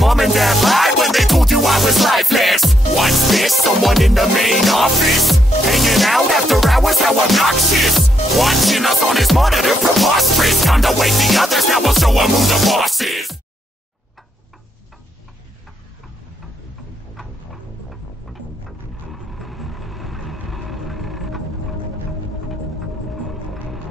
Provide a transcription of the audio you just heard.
mom and dad lied when they told you I was lifeless. What's this? Someone in the main office? Hanging out after hours, how obnoxious. Watching us on his monitor, preposterous. Time to wake the others, now we'll show 'em who